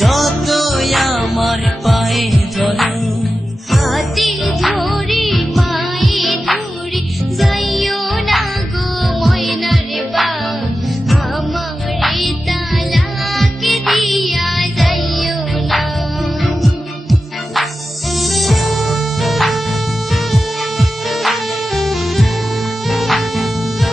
जात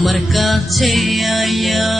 আমার কাছে আয়া,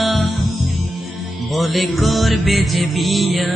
বলে করবে যে বিয়া।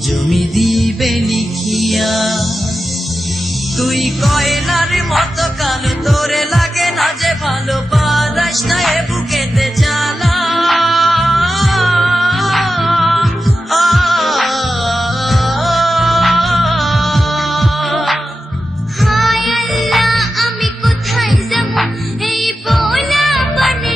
জমি দিবে লিখিয়া। তুই কয়লার মতো কালো তোরে লাগে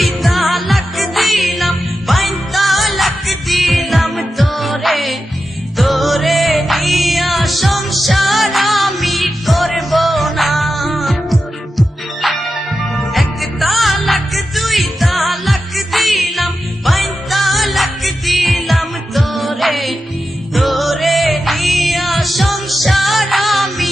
vida.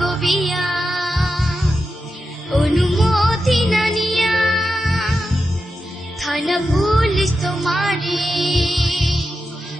গবিয়া অনুমতি না নিয়া থানা পুলিশ তোমারে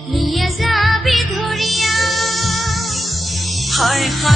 নিয়ে যাবে ধরিয়া। হায় হায়